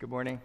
Good morning.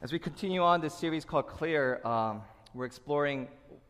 As we continue on this series called Clear, um, we're exploring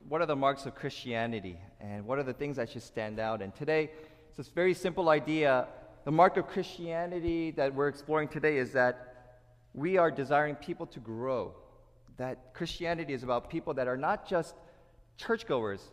what are the marks of Christianity and what are the things that should stand out. And today, it's this very simple idea. The mark of Christianity that we're exploring today is that we are desiring people to grow. That Christianity is about people that are not just churchgoers,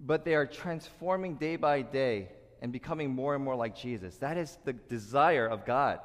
but they are transforming day by day and becoming more and more like Jesus. That is the desire of God.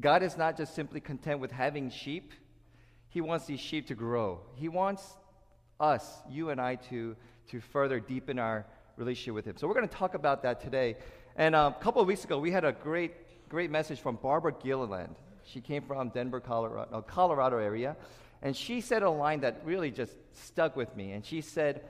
God is not just simply content with having sheep, He wants these sheep to grow. He wants us, you and I, to, to further deepen our relationship with Him. So we're going to talk about that today. And uh, a couple of weeks ago, we had a great, great message from Barbara Gilliland. She came from Denver, Colorado, Colorado area. And she said a line that really just stuck with me. And she said,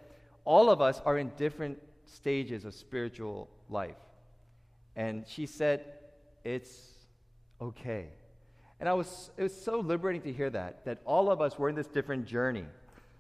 All of us are in different stages of spiritual life. And she said, It's okay. And I was, it was so liberating to hear that, that all of us were in this different journey.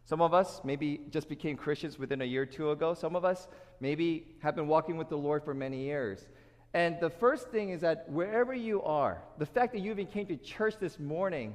Some of us maybe just became Christians within a year or two ago. Some of us maybe have been walking with the Lord for many years. And the first thing is that wherever you are, the fact that you even came to church this morning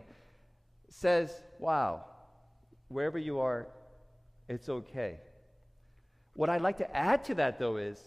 says, wow, wherever you are, it's okay. What I'd like to add to that, though, is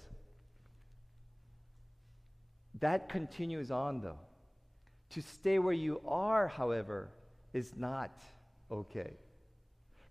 that continues on, though. To stay where you are, however, is not okay.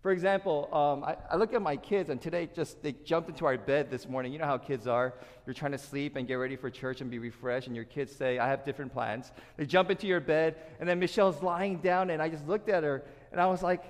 For example, um, I, I, look at my kids, and today just they jumped into our bed this morning. You know how kids are. You're trying to sleep and get ready for church and be refreshed, and your kids say, I have different plans. They jump into your bed, and then Michelle's lying down, and I just looked at her, and I was like,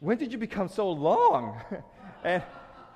When did you become so long? and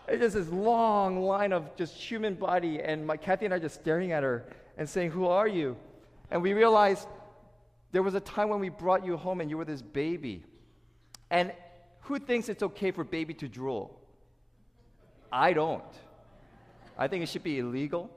it's just this long line of just human body, and my Kathy and I just staring at her and saying, Who are you? And we realized there was a time when we brought you home and you were this baby. And who thinks it's okay for baby to drool? I don't. I think it should be illegal.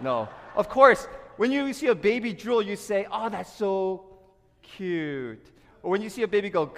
No. Of course, when you see a baby drool, you say, oh, that's so cute. Or when you see a baby go,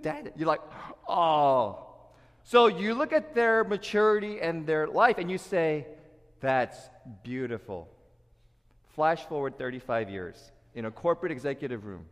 dad, you're like, oh. So you look at their maturity and their life and you say, that's beautiful. Flash forward 35 years in a corporate executive room.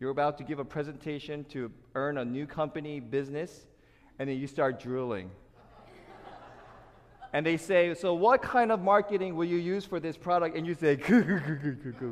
You're about to give a presentation to earn a new company business, and then you start drooling. and they say, So, what kind of marketing will you use for this product? And you say,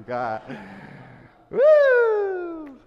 God. Woo!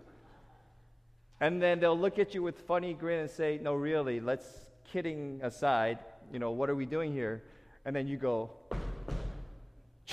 And then they'll look at you with funny grin and say, No, really, let's kidding aside, you know, what are we doing here? And then you go,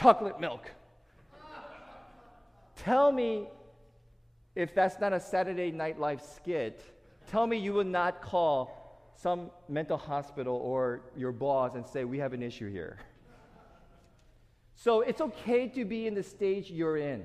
chocolate milk. Tell me if that's not a Saturday Night Live skit. Tell me you would not call some mental hospital or your boss and say, We have an issue here. So it's okay to be in the stage you're in.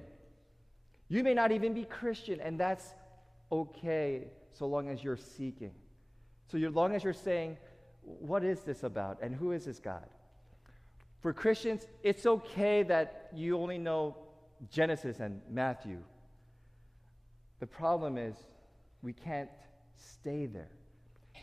You may not even be Christian, and that's okay so long as you're seeking. So, as long as you're saying, What is this about? And who is this God? For Christians, it's okay that you only know Genesis and Matthew. The problem is we can't stay there.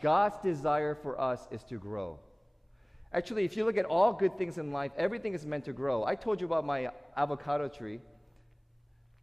God's desire for us is to grow. Actually, if you look at all good things in life, everything is meant to grow. I told you about my avocado tree.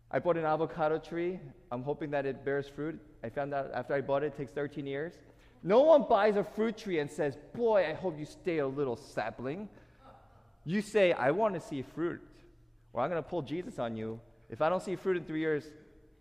I bought an avocado tree. I'm hoping that it bears fruit. I found out after I bought it, it takes 13 years. No one buys a fruit tree and says, Boy, I hope you stay a little sapling. You say, I want to see fruit, or I'm going to pull Jesus on you. If I don't see fruit in three years,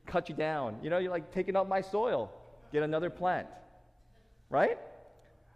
cut you down. You know, you're like taking up my soil, get another plant. Right?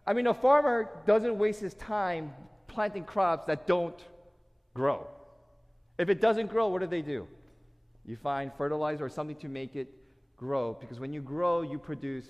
I mean, a farmer doesn't waste his time planting crops that don't grow. If it doesn't grow, what do they do? You find fertilizer or something to make it grow, because when you grow, you produce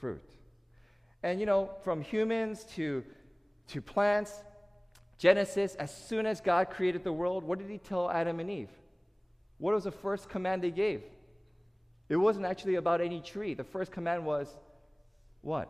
fruit. And you know, from humans to, to plants, Genesis, as soon as God created the world, what did he tell Adam and Eve? What was the first command they gave? It wasn't actually about any tree. The first command was what?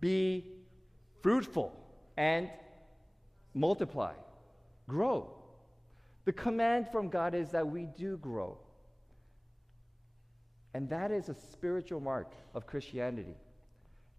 Be fruitful and multiply, grow. The command from God is that we do grow. And that is a spiritual mark of Christianity.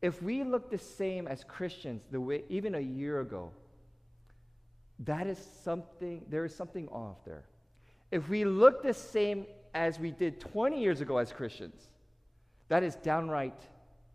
If we look the same as Christians the way even a year ago, that is something, there is something off there. If we look the same as we did 20 years ago as Christians, that is downright,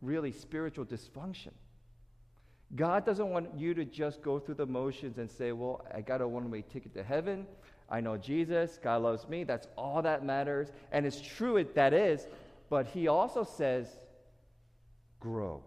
really spiritual dysfunction. God doesn't want you to just go through the motions and say, Well, I got a one way ticket to heaven. I know Jesus. God loves me. That's all that matters. And it's true, that is. But He also says, Grow.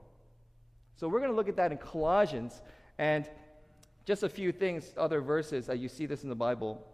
So we're going to look at that in Colossians. And just a few things, other verses, uh, you see this in the Bible.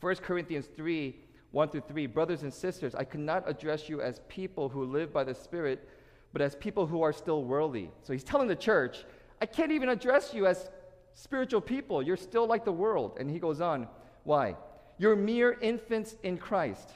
1 Corinthians 3 1 through 3. Brothers and sisters, I cannot address you as people who live by the Spirit, but as people who are still worldly. So he's telling the church, I can't even address you as spiritual people. You're still like the world. And he goes on, Why? You're mere infants in Christ.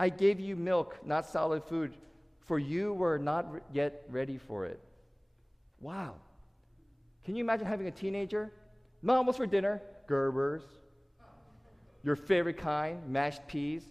I gave you milk, not solid food, for you were not yet ready for it. Wow. Can you imagine having a teenager? Mom, what's for dinner? Gerbers. Your favorite kind, mashed peas.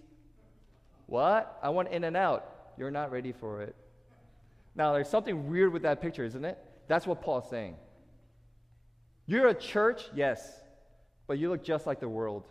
What? I want In-N-Out. You're not ready for it. Now, there's something weird with that picture, isn't it? That's what Paul's saying. You're a church, yes, but you look just like the world,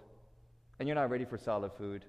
and you're not ready for solid food.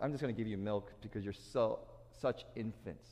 I'm just going to give you milk because you're so such infants.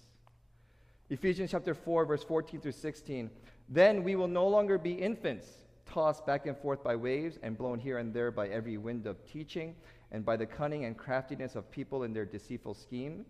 Ephesians chapter 4, verse 14 through 16. Then we will no longer be infants, tossed back and forth by waves and blown here and there by every wind of teaching and by the cunning and craftiness of people in their deceitful scheme.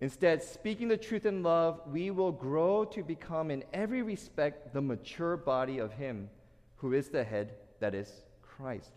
Instead, speaking the truth in love, we will grow to become, in every respect, the mature body of Him who is the head, that is Christ.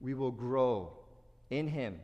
We will grow in Him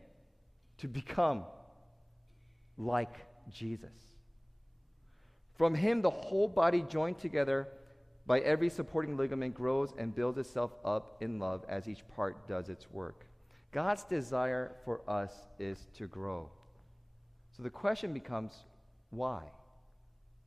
to become like Jesus. From Him, the whole body joined together by every supporting ligament grows and builds itself up in love as each part does its work. God's desire for us is to grow. So the question becomes why?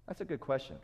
That's a good question.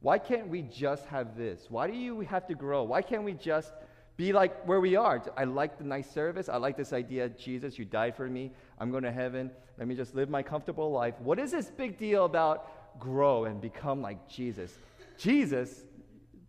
Why can't we just have this? Why do you have to grow? Why can't we just be like where we are? I like the nice service. I like this idea Jesus, you died for me. I'm going to heaven. Let me just live my comfortable life. What is this big deal about grow and become like Jesus? Jesus,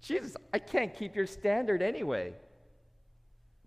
Jesus, I can't keep your standard anyway.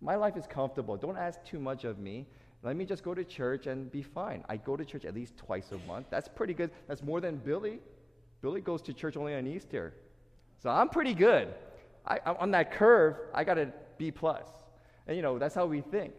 My life is comfortable. Don't ask too much of me. Let me just go to church and be fine. I go to church at least twice a month. That's pretty good. That's more than Billy. Billy goes to church only on Easter. So I'm pretty good. I'm on that curve, I got a B plus. And you know, that's how we think.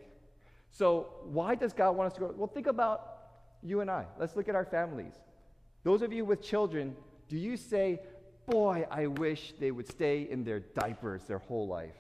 So why does God want us to grow? Well, think about you and I. Let's look at our families. Those of you with children, do you say, boy, I wish they would stay in their diapers their whole life?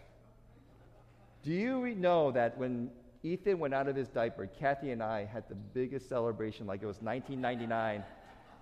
Do you know that when Ethan went out of his diaper. Kathy and I had the biggest celebration, like it was 1999.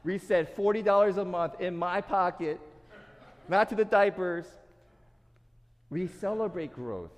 We said $40 a month in my pocket, not to the diapers. We celebrate growth.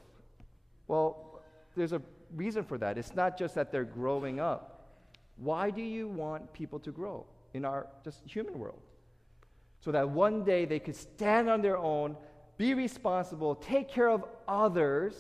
Well, there's a reason for that. It's not just that they're growing up. Why do you want people to grow in our just human world? So that one day they could stand on their own, be responsible, take care of others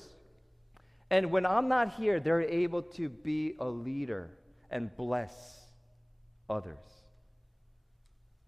and when I'm not here, they're able to be a leader and bless others.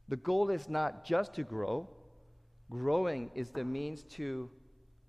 The goal is not just to grow, growing is the means to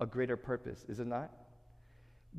a greater purpose, is it not?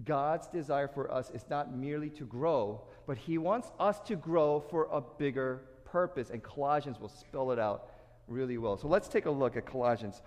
God's desire for us is not merely to grow, but He wants us to grow for a bigger purpose. And Colossians will spell it out really well. So let's take a look at Colossians.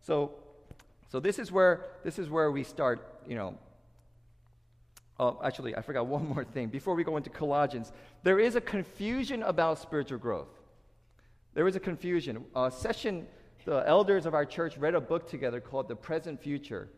So, so this is where this is where we start. You know, Oh, actually, I forgot one more thing. Before we go into Colossians, there is a confusion about spiritual growth. There is a confusion. A session, the elders of our church read a book together called The Present Future.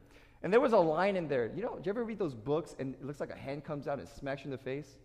And there was a line in there. You know, do you ever read those books and it looks like a hand comes out and smacks you in the face?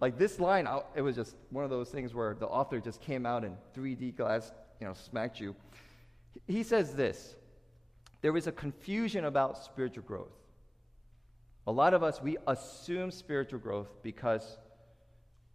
Like this line, it was just one of those things where the author just came out in 3D glass, you know, smacked you. He says this There is a confusion about spiritual growth. A lot of us, we assume spiritual growth because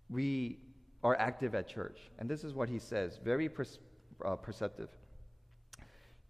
we are active at church. And this is what he says, very uh, perceptive.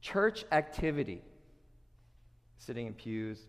Church activity, sitting in pews,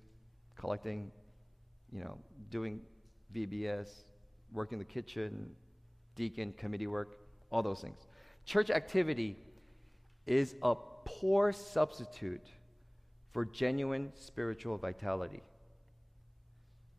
collecting, you know, doing VBS, working the kitchen, deacon, committee work, all those things. Church activity is a poor substitute for genuine spiritual vitality.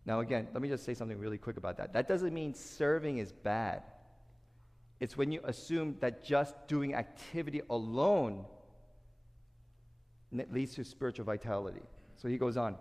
Now, again, let me just say something really quick about that. That doesn't mean serving is bad. It's when you assume that just doing activity alone leads to spiritual vitality. So he goes on.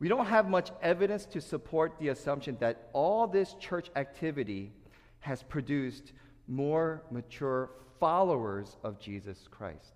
We don't have much evidence to support the assumption that all this church activity has produced more mature followers of Jesus Christ.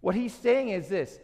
What he's saying is this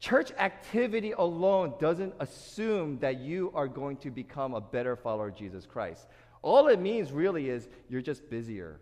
church activity alone doesn't assume that you are going to become a better follower of Jesus Christ. All it means really is you're just busier.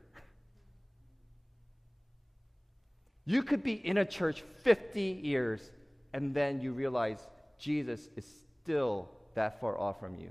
You could be in a church 50 years and then you realize Jesus is still that far off from you.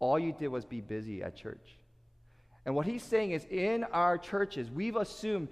All you did was be busy at church. And what he's saying is in our churches, we've assumed,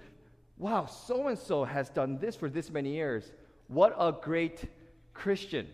wow, so and so has done this for this many years. What a great Christian.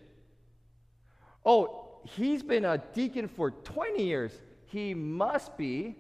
Oh, he's been a deacon for 20 years. He must be,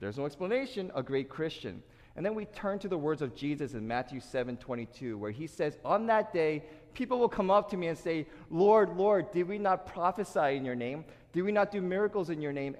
there's no explanation, a great Christian. And then we turn to the words of Jesus in Matthew 7 22, where he says, On that day, people will come up to me and say, Lord, Lord, did we not prophesy in your name? Did we not do miracles in your name?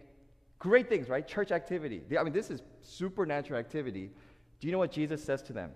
Great things, right? Church activity. I mean, this is supernatural activity. Do you know what Jesus says to them?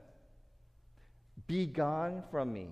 Be gone from me.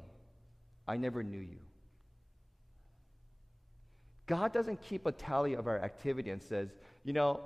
I never knew you. God doesn't keep a tally of our activity and says, you know,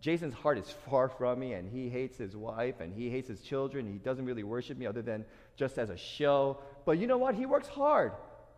Jason's heart is far from me and he hates his wife and he hates his children. He doesn't really worship me other than just as a show. But you know what? He works hard.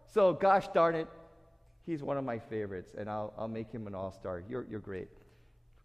So, gosh darn it, he's one of my favorites and I'll, I'll make him an all star. You're, you're great.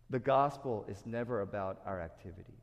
The gospel is never about our activities,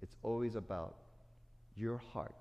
it's always about your heart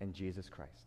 and Jesus Christ.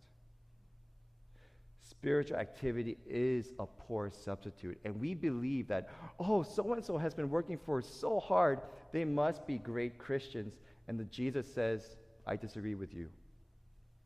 Spiritual activity is a poor substitute. And we believe that, oh, so and so has been working for so hard, they must be great Christians. And the Jesus says, I disagree with you.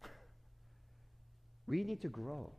we need to grow.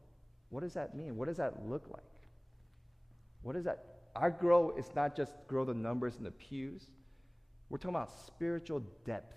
What does that mean? What does that look like? What is that? Our grow is not just grow the numbers in the pews. We're talking about spiritual depth.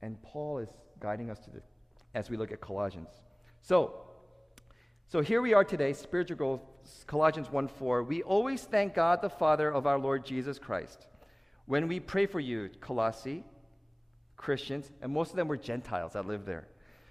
And Paul is guiding us to the, as we look at Colossians. So, so here we are today, spiritual growth, Colossians 1 4. We always thank God the Father of our Lord Jesus Christ. When we pray for you, Colossae, Christians, and most of them were Gentiles that lived there.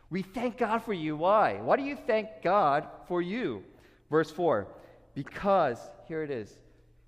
We thank God for you. Why? Why do you thank God for you? Verse 4 Because, here it is,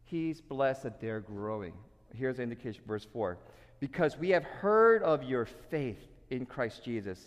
He's blessed that they're growing. Here's the indication, verse 4 Because we have heard of your faith in Christ Jesus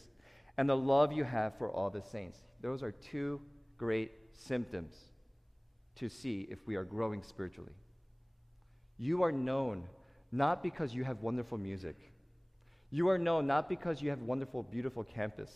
and the love you have for all the saints. Those are two great symptoms to see if we are growing spiritually. You are known not because you have wonderful music. You are known not because you have wonderful, beautiful campus.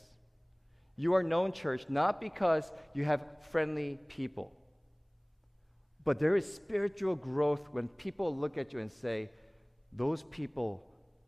You are known, church, not because you have friendly people. But there is spiritual growth when people look at you and say, those people,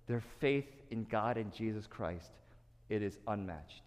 their faith in God and Jesus Christ, it is unmatched.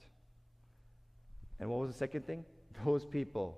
And what was the second thing? Those people,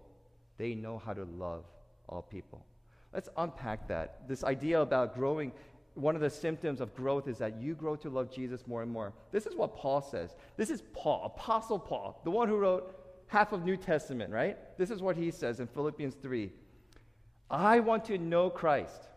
they know how to love all people. Let's unpack that. This idea about growing, one of the symptoms of growth is that you grow to love Jesus more and more. This is what Paul says. This is Paul, Apostle Paul, the one who wrote half of New Testament, right? This is what he says in Philippians 3. I want to know Christ.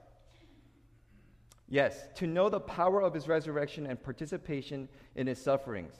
Yes, to know the power of his resurrection and participation in his sufferings.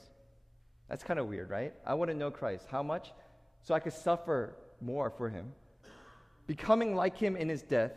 That's kind of weird, right? I want to know Christ. How much? so I could suffer more for him. Becoming like him in his death,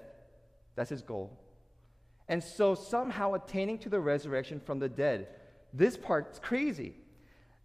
that's his goal. And so somehow attaining to the resurrection from the dead. This part's crazy.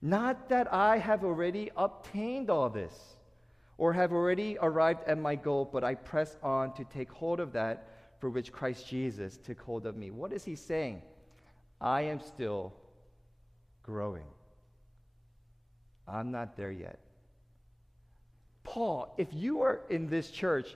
Not that I have already obtained all this or have already arrived at my goal, but I press on to take hold of that for which Christ Jesus took hold of me. What is he saying? I am still growing. I'm not there yet. Paul, if you are in this church,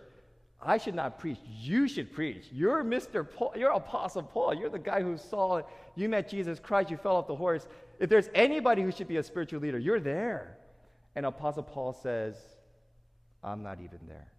I should not preach. You should preach. You're Mr. Paul. You're Apostle Paul. You're the guy who saw, it. you met Jesus Christ, you fell off the horse. If there's anybody who should be a spiritual leader, you're there. And Apostle Paul says, I'm not even there.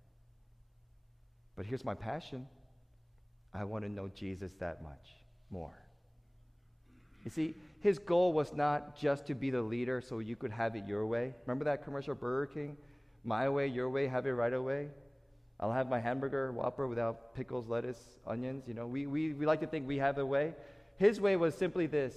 But here's my passion I want to know Jesus that much more. You see, his goal was not just to be the leader so you could have it your way. Remember that commercial Burger King? My way, your way, have it right away. I'll have my hamburger Whopper without pickles, lettuce, onions. You know, we, we, we like to think we have a way. His way was simply this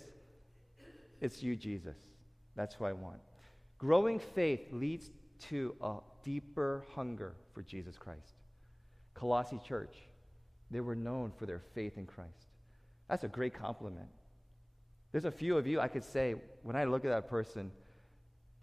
it's you, Jesus. That's who I want. Growing faith leads to a deeper hunger for Jesus Christ. Colossae Church, they were known for their faith in Christ. That's a great compliment. There's a few of you I could say, when I look at that person,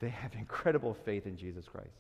they have incredible faith in Jesus Christ.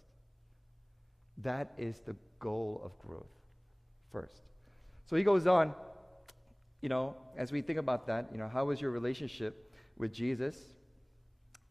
That is the goal of growth first. So he goes on, you know, as we think about that, you know, how is your relationship with Jesus?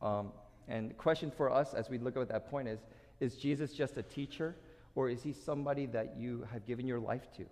Um, and the question for us as we look at that point is Is Jesus just a teacher, or is he somebody that you have given your life to?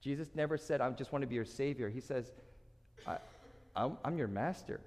Jesus never said, I just want to be your Savior. He says, I, I'm, I'm your master.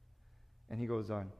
and he goes on.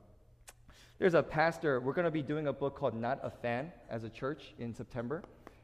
There's a pastor, we're going to be doing a book called Not a Fan as a church in September.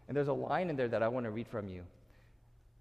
And there's a line in there that I want to read from you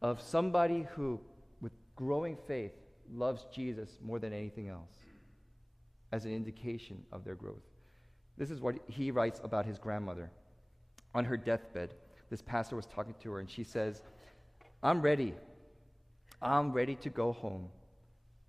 of somebody who, with growing faith, loves Jesus more than anything else as an indication of their growth. This is what he writes about his grandmother. On her deathbed, this pastor was talking to her, and she says, I'm ready. I'm ready to go home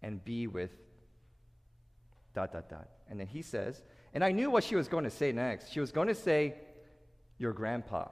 and be with dot, dot, dot. And then he says, and I knew what she was going to say next. She was going to say, Your grandpa.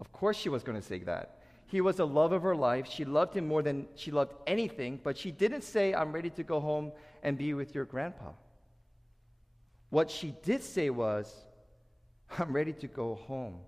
Of course, she was going to say that. He was the love of her life. She loved him more than she loved anything, but she didn't say, I'm ready to go home and be with your grandpa. What she did say was, I'm ready to go home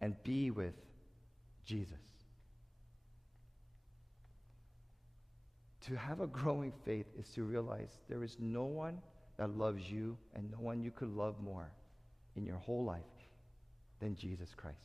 and be with Jesus. To have a growing faith is to realize there is no one that loves you and no one you could love more in your whole life than Jesus Christ.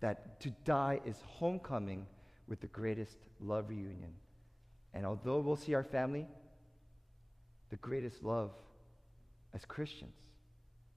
That to die is homecoming with the greatest love reunion. And although we'll see our family, the greatest love as Christians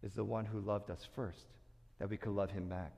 is the one who loved us first, that we could love him back.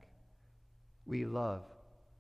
We love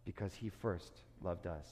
because he first loved us.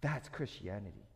That's Christianity.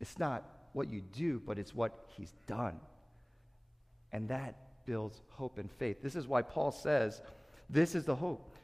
It's not what you do, but it's what he's done. And that builds hope and faith. This is why Paul says, This is the hope.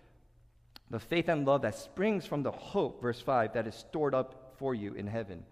The faith and love that springs from the hope, verse 5, that is stored up for you in heaven.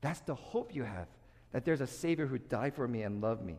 That's the hope you have, that there's a Savior who died for me and loved me.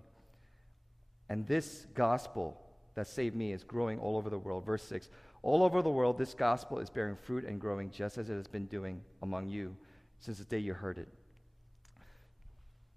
And this gospel that saved me is growing all over the world. Verse 6 All over the world, this gospel is bearing fruit and growing just as it has been doing among you since the day you heard it.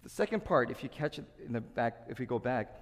The second part, if you catch it in the back, if we go back,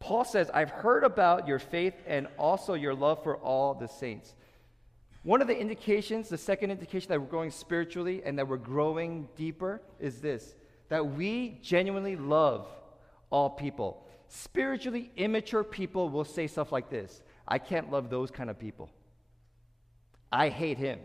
Paul says, I've heard about your faith and also your love for all the saints. One of the indications, the second indication that we're growing spiritually and that we're growing deeper is this that we genuinely love all people. Spiritually immature people will say stuff like this I can't love those kind of people. I hate him.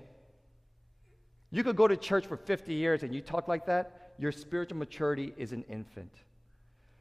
You could go to church for 50 years and you talk like that, your spiritual maturity is an infant.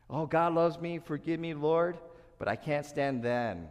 Oh, God loves me, forgive me, Lord, but I can't stand them,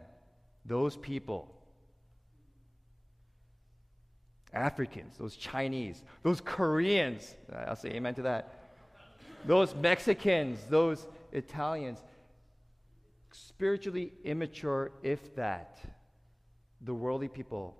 those people. Africans, those Chinese, those Koreans, I'll say amen to that. Those Mexicans, those Italians, spiritually immature, if that. The worldly people,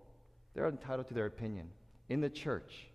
they're entitled to their opinion. In the church,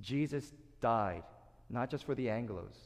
Jesus died not just for the Anglos.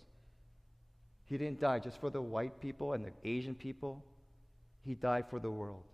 He didn't die just for the white people and the Asian people, he died for the world.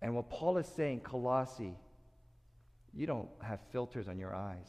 And what Paul is saying, Colossae, you don't have filters on your eyes.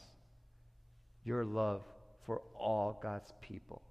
Your love for all God's people.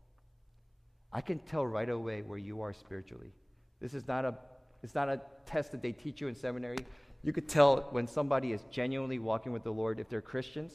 I can tell right away where you are spiritually. This is not a it's not a test that they teach you in seminary. You could tell when somebody is genuinely walking with the Lord if they're Christians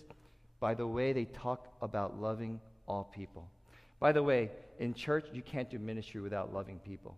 by the way they talk about loving all people. By the way, in church, you can't do ministry without loving people.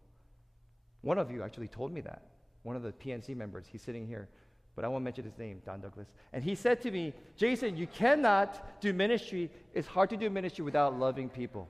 One of you actually told me that. One of the PNC members, he's sitting here, but I won't mention his name, Don Douglas. And he said to me, Jason, you cannot do ministry. It's hard to do ministry without loving people.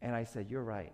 And I said, You're right.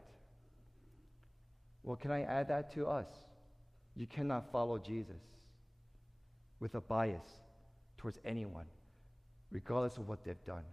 Well, can I add that to us? You cannot follow Jesus with a bias towards anyone regardless of what they've done,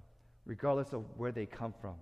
regardless of where they come from.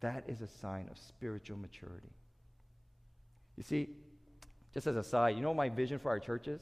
That is a sign of spiritual maturity. You see, just as a side, you know my vision for our churches?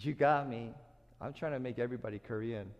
You got me. I'm trying to make everybody Korean.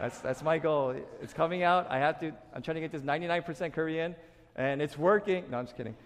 That's, that's my goal. It's coming out. I have to, I'm trying to get this 99% Korean, and it's working. No, I'm just kidding.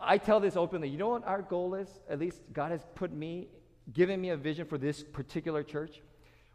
I tell this openly. You know what our goal is? At least God has put me, given me a vision for this particular church.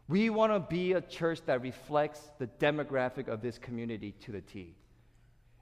We want to be a church that reflects the demographic of this community to the T.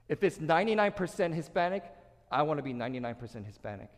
If it's 99% Hispanic, I want to be 99% Hispanic.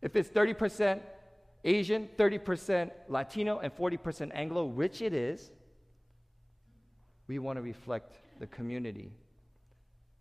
If it's 30% Asian, 30% Latino, and 40% Anglo, which it is, we want to reflect the community.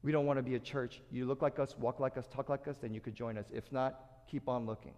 We don't want to be a church. You look like us, walk like us, talk like us, then you could join us. If not, keep on looking.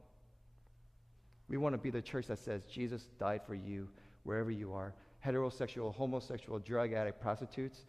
We want to be the church that says Jesus died for you wherever you are heterosexual, homosexual, drug addict, prostitutes.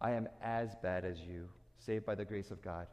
I am as bad as you, saved by the grace of God.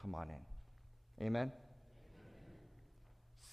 Come on in. Amen?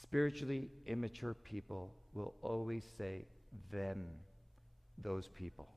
Spiritually immature people will always say, them, those people.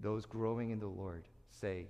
Those growing in the Lord say,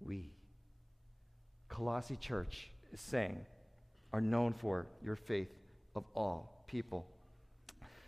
we. Colossae Church is saying, are known for your faith of all people.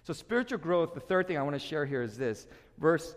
So, spiritual growth, the third thing I want to share here is this. Verse,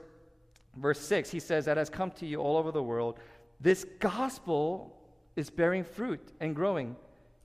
verse 6, he says, That has come to you all over the world. This gospel is bearing fruit and growing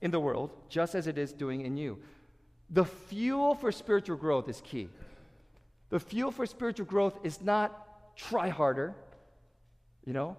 in the world, just as it is doing in you. The fuel for spiritual growth is key. The fuel for spiritual growth is not try harder, you know?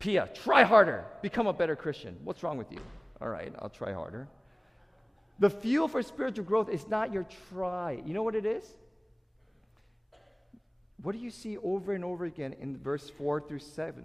Pia, try harder, become a better Christian. What's wrong with you? All right, I'll try harder. The fuel for spiritual growth is not your try. You know what it is? What do you see over and over again in verse 4 through 7?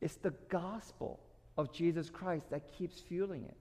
It's the gospel of Jesus Christ that keeps fueling it.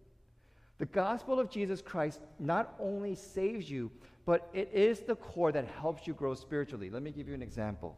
The gospel of Jesus Christ not only saves you, but it is the core that helps you grow spiritually. Let me give you an example.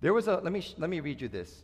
There was a, let me, let me read you this.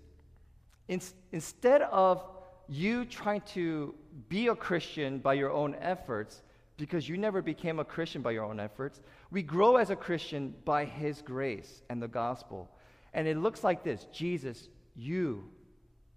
In, instead of you trying to be a Christian by your own efforts, because you never became a Christian by your own efforts, we grow as a Christian by His grace and the gospel. And it looks like this Jesus, you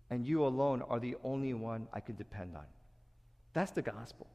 and you alone are the only one I can depend on. That's the gospel.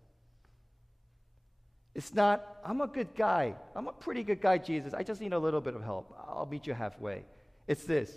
It's not, I'm a good guy. I'm a pretty good guy, Jesus. I just need a little bit of help. I'll meet you halfway. It's this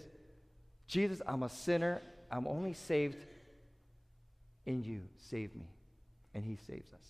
Jesus, I'm a sinner. I'm only saved in you. Save me. And he saves us.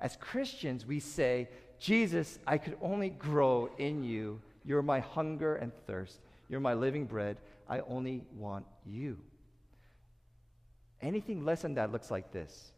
As Christians, we say, Jesus, I could only grow in you. You're my hunger and thirst. You're my living bread. I only want you. Anything less than that looks like this.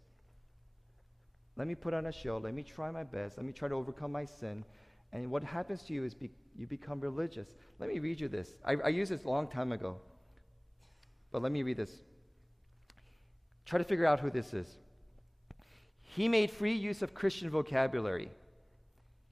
Let me put on a show. Let me try my best. Let me try to overcome my sin. And what happens to you is be, you become religious. Let me read you this. I, I used this a long time ago. But let me read this. Try to figure out who this is. He made free use of Christian vocabulary.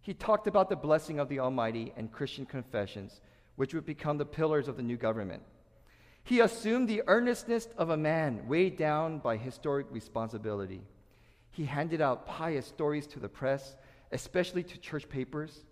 He talked about the blessing of the Almighty and Christian confessions, which would become the pillars of the new government. He assumed the earnestness of a man weighed down by historic responsibility. He handed out pious stories to the press, especially to church papers.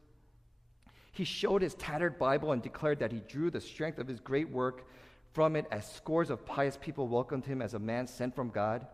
He showed his tattered Bible and declared that he drew the strength of his great work from it as scores of pious people welcomed him as a man sent from God.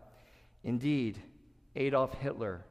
Indeed, Adolf Hitler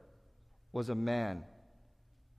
was a man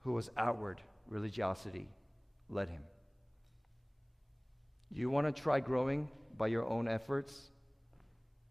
who was outward religiosity led him. You want to try growing by your own efforts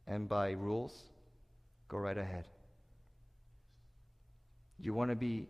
and by rules, go right ahead. You want to be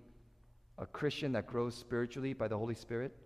a Christian that grows spiritually by the Holy Spirit?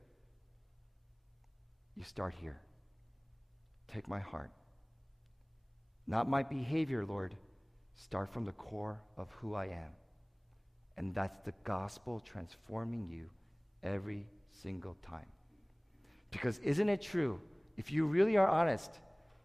You start here. Take my heart. Not my behavior, Lord. Start from the core of who I am. And that's the gospel transforming you every single time. Because isn't it true if you really are honest,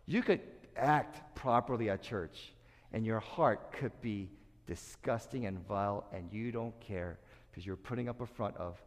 you could act properly at church, and your heart could be disgusting and vile, and you don't care because you're putting up a front of,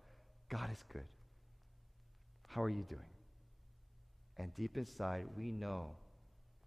God is good. How are you doing? And deep inside, we know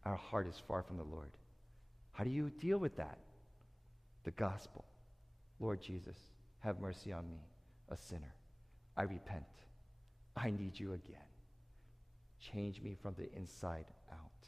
our heart is far from the Lord. How do you deal with that? The gospel. Lord Jesus, have mercy on me, a sinner. I repent. I need you again. Change me from the inside out.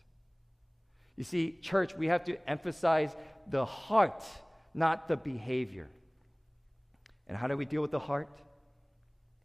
You see, church, we have to emphasize the heart, not the behavior. And how do we deal with the heart?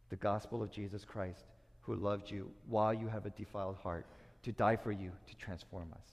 The gospel of Jesus Christ, who loved you while you have a defiled heart, to die for you, to transform us.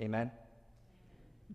Amen?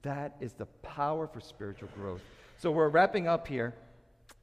That is the power for spiritual growth. So we're wrapping up here.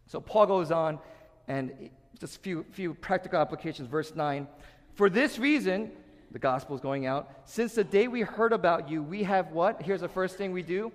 So Paul goes on, and just a few, few practical applications. Verse 9 For this reason, the gospel is going out, since the day we heard about you, we have what? Here's the first thing we do.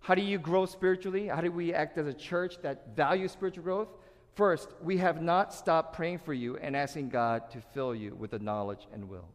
How do you grow spiritually? How do we act as a church that values spiritual growth? First, we have not stopped praying for you and asking God to fill you with the knowledge and will.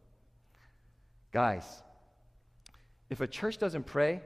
Guys, if a church doesn't pray,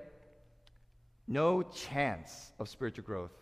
no chance of spiritual growth.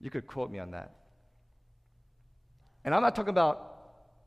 You could quote me on that. And I'm not talking about,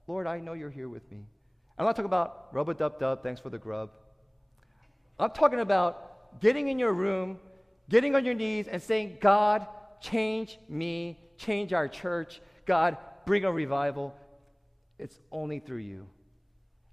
Lord, I know you're here with me. I'm not talking about rub a dub dub, thanks for the grub. I'm talking about getting in your room, getting on your knees, and saying, God, change me, change our church. God, bring a revival. It's only through you.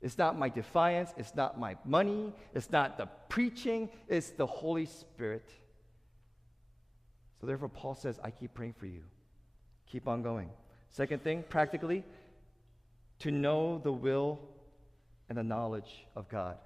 It's not my defiance, it's not my money, it's not the preaching, it's the Holy Spirit. So therefore, Paul says, I keep praying for you. Keep on going. Second thing, practically, to know the will and the knowledge of God.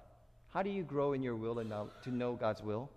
How do you grow in your will and know, to know God's will?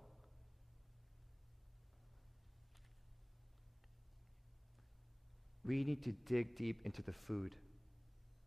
We need to dig deep into the food,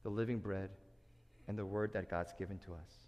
the living bread, and the word that God's given to us.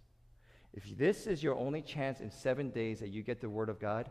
If this is your only chance in seven days that you get the word of God,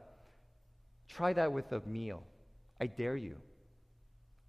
try that with a meal. I dare you.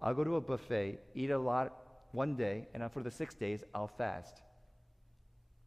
I'll go to a buffet, eat a lot one day, and for the six days, I'll fast.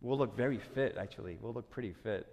We'll look very fit, actually. We'll look pretty fit.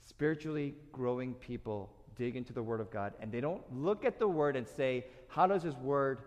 Spiritually growing people dig into the Word of God, and they don't look at the Word and say, How does this Word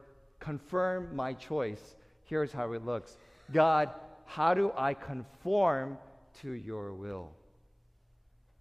confirm my choice? Here's how it looks God, how do I conform to your will?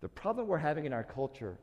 The problem we're having in our culture,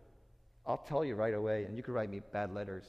I'll tell you right away, and you can write me bad letters.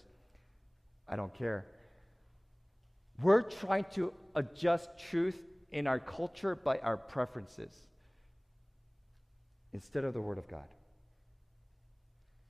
I don't care. We're trying to adjust truth in our culture by our preferences instead of the Word of God.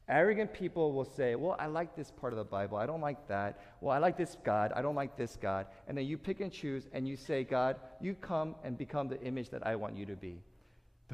Arrogant people will say, Well, I like this part of the Bible. I don't like that. Well, I like this God. I don't like this God. And then you pick and choose and you say, God, you come and become the image that I want you to be.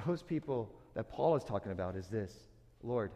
Those people that Paul is talking about is this Lord,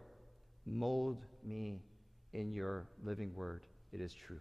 mold me in your living word. It is true.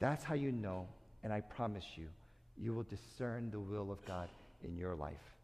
That's how you know, and I promise you, you will discern the will of God in your life.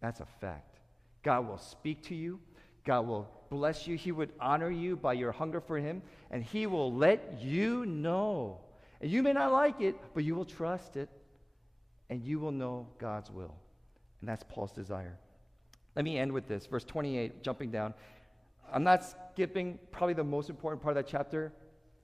That's a fact. God will speak to you. God will bless you. He would honor you by your hunger for Him, and He will let you know. And you may not like it, but you will trust it, and you will know God's will. And that's Paul's desire. Let me end with this. Verse 28, jumping down. I'm not skipping probably the most important part of that chapter.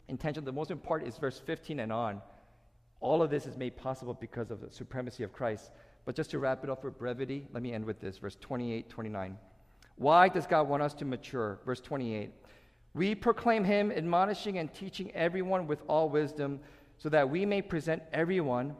Intention, the most important part is verse 15 and on. All of this is made possible because of the supremacy of Christ. But just to wrap it up for brevity, let me end with this verse 28, 29. Why does God want us to mature? Verse 28. We proclaim him, admonishing and teaching everyone with all wisdom, so that we may present everyone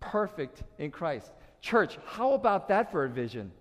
perfect in Christ. Church, how about that for a vision?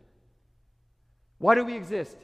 Why do we exist?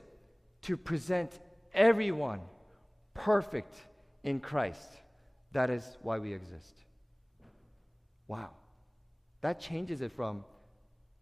To present everyone perfect in Christ. That is why we exist. Wow. That changes it from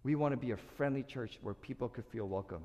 we want to be a friendly church where people could feel welcome.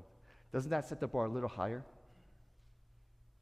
Doesn't that set the bar a little higher?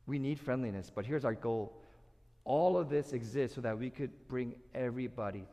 We need friendliness, but here's our goal. All of this exists so that we could bring everybody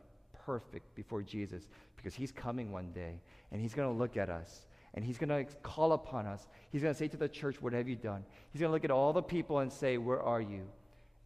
perfect before Jesus because he's coming one day and he's going to look at us and he's going to call upon us. He's going to say to the church, What have you done? He's going to look at all the people and say, Where are you?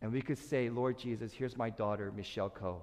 And we could say, Lord Jesus, here's my daughter, Michelle Coe.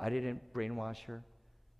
I didn't brainwash her.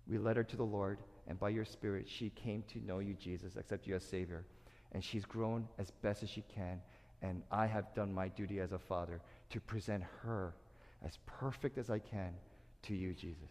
We led her to the Lord, and by your Spirit, she came to know you, Jesus, accept you as Savior. And she's grown as best as she can. And I have done my duty as a father to present her as perfect as I can to you, Jesus.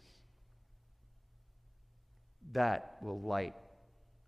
That will light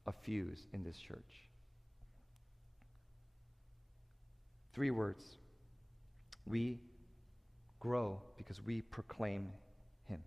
a fuse in this church. Three words We grow because we proclaim Him.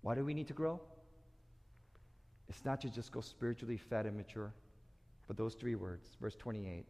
Why do we need to grow? It's not to just go spiritually fed and mature, but those three words, verse 28.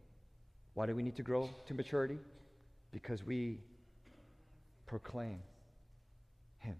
Why do we need to grow to maturity? Because we proclaim Him.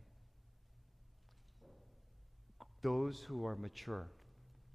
Those who are mature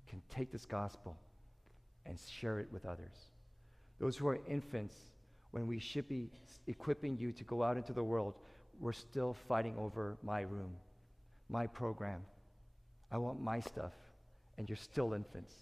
can take this gospel and share it with others. Those who are infants, when we should be equipping you to go out into the world, we're still fighting over my room, my program. I want my stuff, and you're still infants.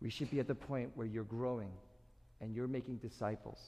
We should be at the point where you're growing and you're making disciples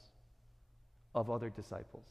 of other disciples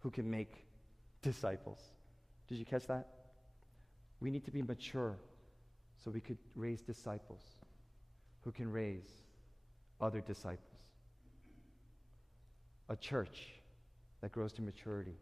who can make disciples. Did you catch that? We need to be mature so we could raise disciples who can raise other disciples. A church that grows to maturity,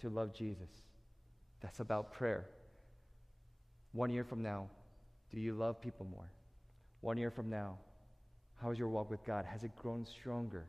to love Jesus. That's about prayer. One year from now, do you love people more? One year from now, how's your walk with God? Has it grown stronger?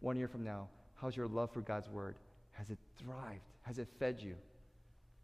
One year from now, how's your love for God's word? Has it thrived? Has it fed you?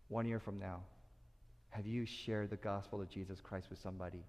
One year from now, have you shared the gospel of Jesus Christ with somebody?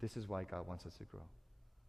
This is why God wants us to grow.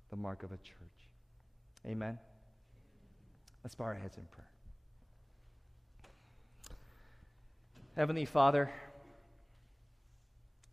The mark of a church. Amen. Let's bow our heads in prayer. Heavenly Father,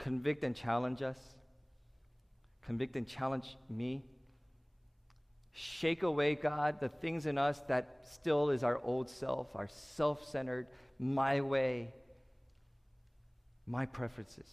convict and challenge us. Convict and challenge me. Shake away, God, the things in us that still is our old self, our self centered, my way, my preferences.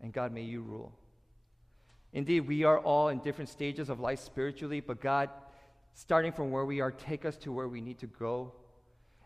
And God, may you rule. Indeed, we are all in different stages of life spiritually, but God, starting from where we are, take us to where we need to go.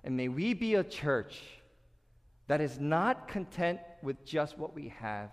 And may we be a church that is not content with just what we have,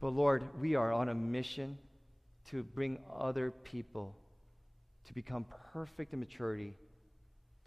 but Lord, we are on a mission to bring other people to become perfect in maturity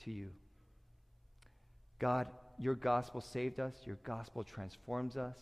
to you. God, your gospel saved us, your gospel transforms us,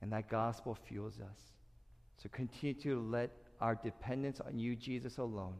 and that gospel fuels us. So continue to let our dependence on you, Jesus alone,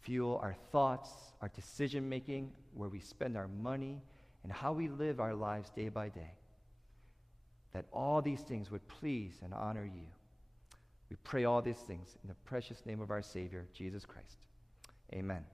fuel our thoughts, our decision making, where we spend our money, and how we live our lives day by day. That all these things would please and honor you. We pray all these things in the precious name of our Savior, Jesus Christ. Amen.